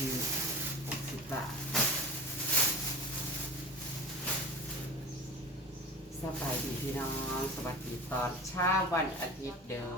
ยืดหกสิบบาทสบายดีพี่น้องสวัสดีตอนเช้าวันอาทิตย์เด้อ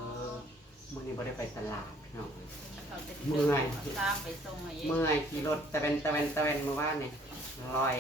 มื่อนี้ไม่ได้ไปตลาดพี่น้องเขาจะเมื่อย ตามไปส่งไอ้เมื่อยขี่รถตะเวนตะเวนตะเวนเมื่อวานนี่ลอย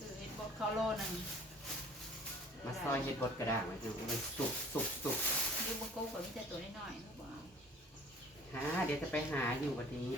ซื้อไอ้บดเขาโลหนึงมาซอยเห็ดบดกระด้างไว้พี่น้องมันสุกสุกสุกยูบโก้คนมีแต่ตัวน้อยๆเขาบอก เอาหาเดี๋ยวจะไปหาอยู่วันนี้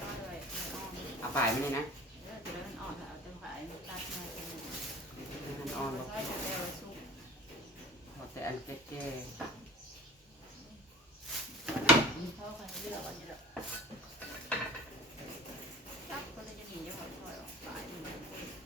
เอาเลยไม่อ่อนเอาป่ายไม่นี่นะเออจะเดินอ่อนแล้วเอาตัวขายตัดมาเป็นหนึ่งมันอ่อนบอกก็จะแล้วสุกพอแต่อันแก่เขาคนที่เราคนนี้เราจับก็จะหนีจะถอยถอยออกไปมัน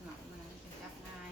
หนักมันจะจับง่าย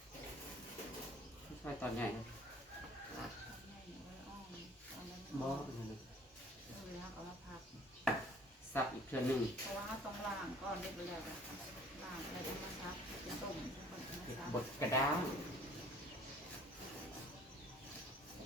ๆซอยตอนใหญ่นะ ง่ายหนูก็อ่อนอ่อนแล้ว บ่ เออแล้วเอามาพัก สับอีกเทื่อหนึงเพราะว่าเขาต้องล้างก่อนเรียบร้อยแล้วล้างแล้วจะมาซับจะต้มก่อนจะมาเห็ดซับดกระด้าง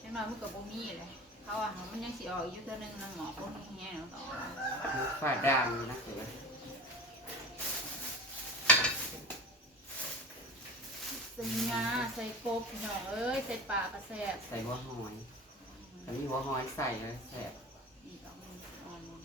จังน้อยมันกับบ่มีเลยเขาว่ามันยังสิออกอยู่ตัวหนึงนะหมอคนนี้แง่เนาะต่อมือฝ่าด่างอยู่นะเกิดใส่งาใส่กบพี่น้องเอ้ยใส่ปลากระแสบใส่หัวหอยถ้ามีหัวหอยใส่เลยแซ่บ อีกเอามืออ่อนมัน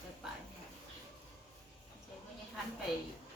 ใส่ปลาเนี่ย ใส่เมื่อยันไป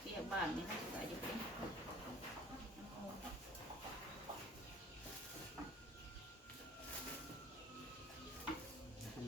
เปียกบ้านนี่น่าจะได้อยู่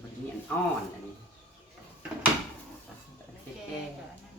มันเนียนอ่อนอันนี้แก้กับอันนั้น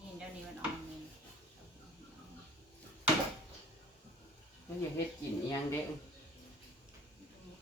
นี่เดี๋ยวนี้มันอ่อนนี่มันอย่าเฮ็ดกินอีหยังเด้ดู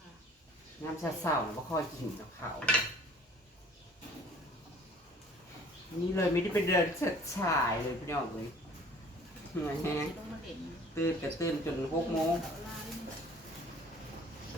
ค่ะน้ำชาเศร้าบ่ค่อยกินกับข้าว นี่เลยไม่ได้ไปเดินเฉิดฉายเลยพี่น้องเลยเหนื่อยแฮงตื่นก็ตื่นจนหกโมง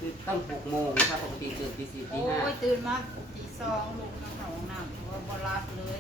ตื่นตั้งหกโมงถ้าปกติตื่นตีสี่ตีโอ้ห้ายตื่นมาตีสองลูกน้ำหนองน้ำว่าบ่รับเลย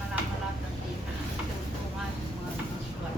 มารับมารับตอนตีห้าตื่นตัวมาเมื่อเกิด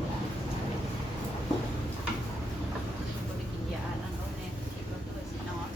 บ่ได้กินยานั่นโน่นนี่คิดว่าเกิดสินอน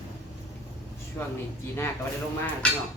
ช่วงนี้จีน่าก็ไม่ได้ลงมาพี่น้อง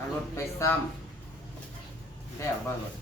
เอารถไปซ่อมแล้วบ้างรถ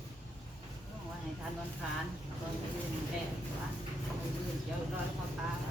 ว่าให้ทานวันคานตอนไปยืนแดดว่าไปยืนเจ้ารอยมาปลาไป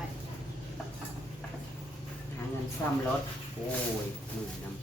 หาเงินซ่อมรถ โอ้ยเหนื่อยน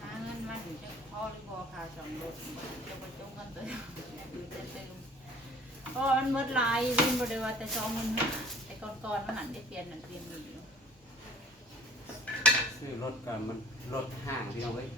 หาเงินมาถึงจะพ่อหรือพ่อขาสองรถจะไปจงเงินตัวดูเต็มเต็มเพราะมันมืดลายวินบริวารแต่สองหมื่นห้าแต่ก่อนๆมันหันได้เปลี่ยนนั่นเปลี่ยนนี่อยู่ำ ซื้อรถก่อนมันรถห่างพี่น้องเว้ย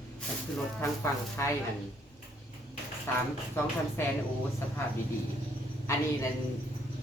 คือรถทางฝั่งไทยนั่นสามสองสามแสนโอ้สภาพดีๆอันนี้นั่น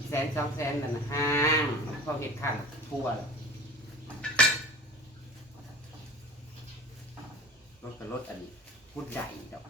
แสนสองแสนนั่นห้างพอเห็ดข้างปัวรถกับรถอันนี้พูดใหญ่ดอก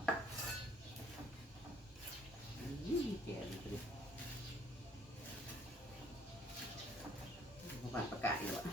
อื้อแก่เลยตัวนี้ผู้ผ่านประกาศอยู่อะ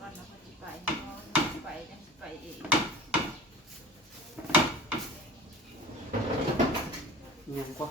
ก่อนแล้วก็สิไปไปจังสิไปเอง ยังก็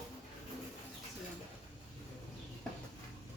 เสียงเสียง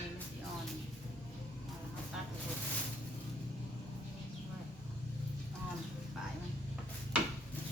นี่มันสิอ่อนอ่อนแล้วเขาตัดให้ดูไว้อ่อนปลายมัน ห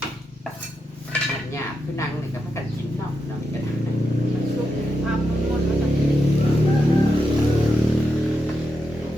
ยาบหยาบคือนังนี่ก็พักกันกินเนาะเนาะนี่ก็ได้ มันชุบภาพมันม้วนมันจะมี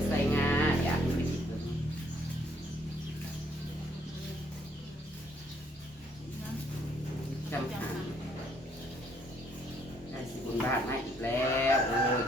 ใส่งาอยากให้ไปกินเลย นะ จำหันได้สิบุญบาทมาอีกแล้วโอ้ย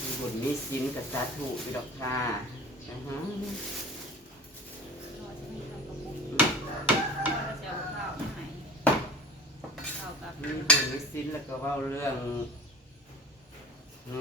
มีบุญมีสินกับสา ธุไปดอกค่ะนะฮะเราจะมีทำกระปุกเราจะเอาข้าวมาให้ข้าวกับมีบุญมีสินแล้วก็เว่าเรื่อง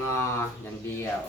งออย่างเดียว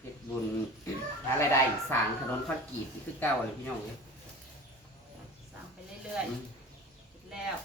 เฮ็ดบุญหารายได้สร้างถนนข้าวกีบคือเก่าเลยพี่น้องเอ้ยสั่งไปเรื่อยๆแล้ว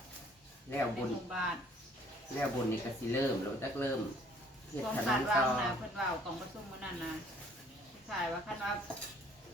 แล้วในบุญหมู่บ้านแล้วบุญนี่ก็สิเริ่มแล้วจักเริ่ม เฮ็ดความถนคาดนหวัต่งอนะเพิ่นว่าเอากล่องประชุมมื้อนั้นนะขายว่าคันว่า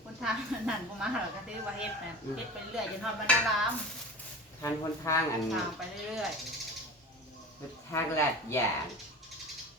คนทางนั่นบ่มาหรอกก็ถือว่าเฮ็ดนะเฮ็ดไปเรื่อยจนฮอดบรรณารามทางคนทางอันทางไปเรื่อยทางลาดยาง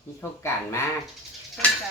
นี่เขาการมาก ๆเพิ่นก็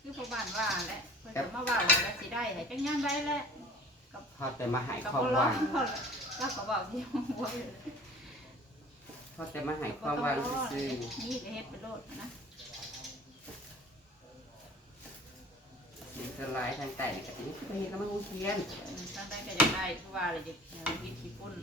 คือพ่อบ้านว่าแหละเพิ่นจะมาว่าว่าสิได้ให้จังยามได้แหละ พอแต่มาใหายก็ความบ่หร้อวังงพอแล้วก็บอกที่ว่าพอแต่มาใหายความหวังซื่อนี่ก็เฮ็ดไปโลดนะ ๆมันจะลายทางแต่กับนี้ก็ไปเห็นแล้วมันงูเทียนทางใดก็อยากได้คือว่าเลยจะวิธีปุ่น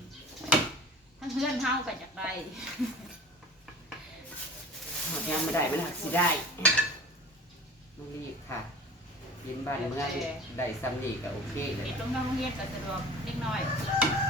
ทั้งเพื่อนเฮาก็อยากได้หากยังไม่ได้มันหักสิได้ต้องรีบค่ะยิ้มบ้านเมื่อได้ซ้ำนี่ก็โอเคเลยติดลงทางโรงเรียนก็สะดวกเล็กน้อย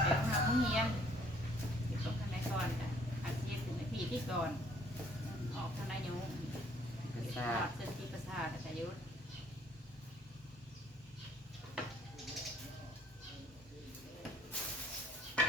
ไปทางโรงเรียนติดลงทางไหนก่อนจ้ะอาชีพถึงในพี่ที่ก่อนออกทางนายกกระประซาสาทเส้นที่ประสาทแต่ยุทธ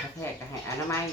ถ้าแพ ทย์ก็ให้อนามัย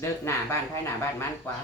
เดิกหน้าบ้านภายหน้าบ้านมันกว่า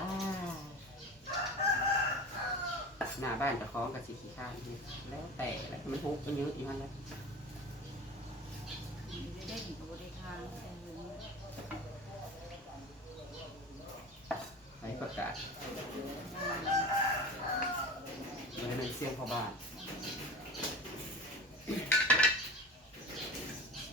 หน้าบ้านจะคล้องกับสีขี้ข้างนี่แล้วแต่แล้วมันฮุบมันเยอะอยู่มันและมีได้ดีกับบริทางให้ประกาศมันเป็นเสียงพ่อบ้าน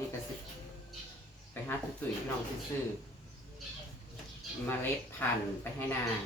นี่ก็สิ ไปหาตุ้ยตุ้ยๆน้องซื้อๆเมล็ดพันธุ์ไปให้นาง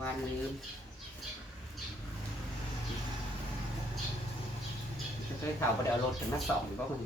วานลืมจะเคยข่าวประเดี๋ยวรถกันมาสองก็มัน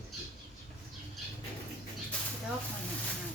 ดอกมันเนี่ยนะ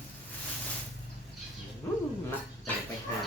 อื้อนะจะไปหา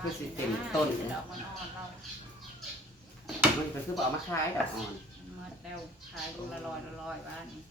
คือสิเต็มต้น ดอกมันอ่อนเรามันก็คือบอกเอามาขายดอกอ่อน เมื่อแล้วขายลูกละร้อยละร้อยบ้านนี่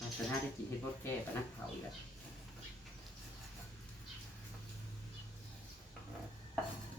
อาจจะน่าจะกินที่พวกแก้ปะนักเขาอีกแล้ว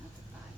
มันจะตาย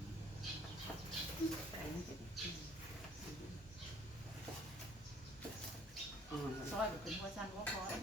อ่อนซอยแบบเป็นหัวชันหัวคอย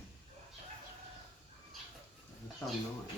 ต้นน้อย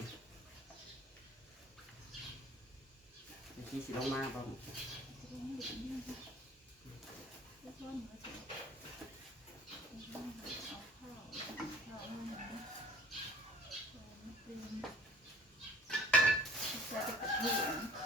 เมื่อกี้สิลงมาบ่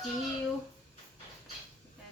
คิว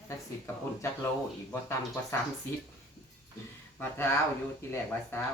จักสิบกระปุ่นจักโลอีกบ่ต่ำกว่าสามสิบว่าเท้าอยู่ที่แรกว่าเท้า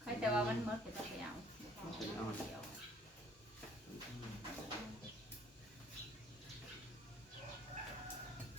ใครแต่ว่ามันมดเป็นตะเกียงเดียว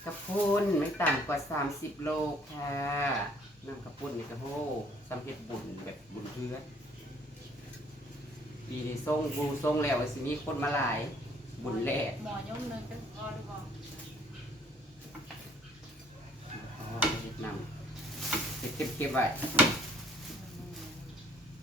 กระ ปุ่นไม่ต่ำกว่าสามสิบโลค่ะน้ำกระปุ่นนี่กระโหสำเพ็จบุญแบบบุญเพื่อนปีนี้ส่งบูส่งแล้วสิมีคนมาหลาย บุญแหลกหมอยงเนินจะพอหรือเปล่าอ๋อเฮ็ดนำเก็บเก็บเก็บไว้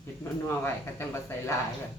เฮ็ดนัวๆไว้ก็จังบ่ใส่หลายแบบ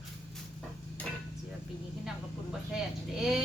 เชื่อปีนี้ขึ้นนำกับปุ่นบ่แท้เด้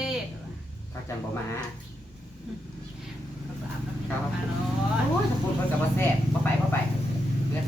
เขาจังบ่มาภา ษามันไม่ได้มาหรอโอ้ยถ้าพูเพิ่นก็บ่แซ่บบ่ไปบ่ไปเพื่อน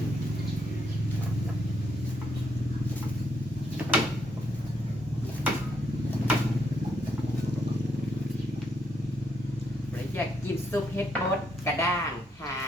หรือยากกินซุปเฮ็ดบดกระด้างค่ะ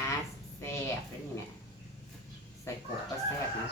แซ่บแล้วนี่เนี่ยใส่กบก็แซ่บนะ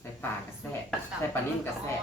ใส่ปลาก็แซ่บใส่ปลานิ่มก็แซ่บ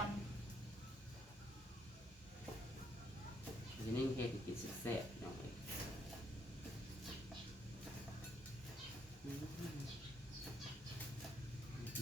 อันนี้เฮ็ดกินแซ่บๆน้องเอ้ยอืม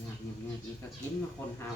อยากเนี่ยเนี่ยนี่ก็กินมาคนเฮา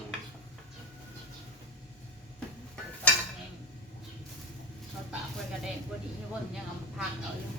เขาตากไว้กระเด็นพอดีให้เบิ่งยังเอามาพักเอาอยู่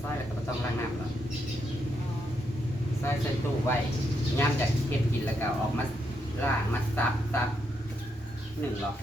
ซอยแล้วก็ต้องล้างน้ำหรอใส่ใส่ตู้ไว้ย่ำจากเก็บกินแล้วก็อออกมาล่างมาซับซับหนึ่งหรอก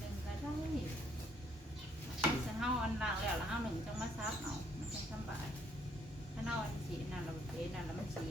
หนึ่งก็ได้ถ้าเฮาอันล่างแล้วแล้วเฮาหนึ่งจังมาซับเอามันจังสำบายถ้าเฮาอันสีนั่นเราเทนั่นแล้วมัน สี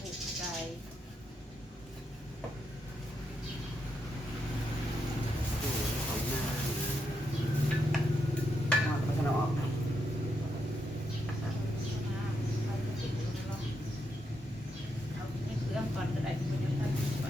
ถูกใจตู้ของหน้าเอาก็จะเอาออกเอาไปติดดูเนาะเอาไปให้เครื่องก่อนก็ได้มันยังทันไป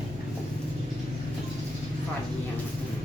ก่อนเนียงอืม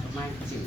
ก็ไม่จืด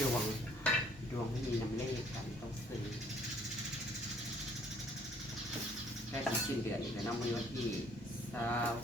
ดวงดวงไม่มีน้ำเลขค่ะต้องซื้อแค่สิสิ้ นเดือนอีกแล้วเน้องมือวันที่สาม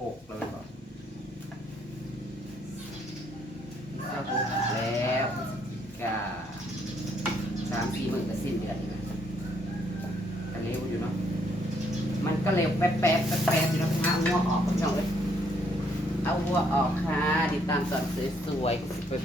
หกแล้วบอกสามหกแล้วกาสามสี่หมื่นก็สิ้นเดือนอีกแล้วก็เร็วอยู่เนาะมันก็เร็วแป๊บๆแป๊บแป๊บอยู่แล้วค่ะเอาหัวออกพี่น้องเอ้ยเอาหัวออกค่ะติดตามตอนสวยๆก็สิเป็น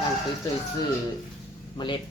นั่งซื้อซื้อเมล็ด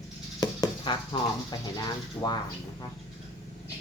พักหอมไปให้นางหวานนะคะ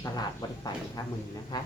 ตลาดวันไปค่ะมือนะคะ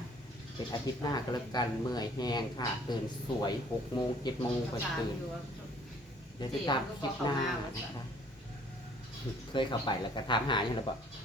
เป็นอาทิตย์หน้าก็แล้วกันเมื่อยแห้งค่ะ ตื่นสวยหกโมงเจ็ดโมงก็ตื่น เดี๋ยวจะตามคลิปหน้านะคะ เคยเข้าไปแล้วก็ถามหาอย่างไรบอกเ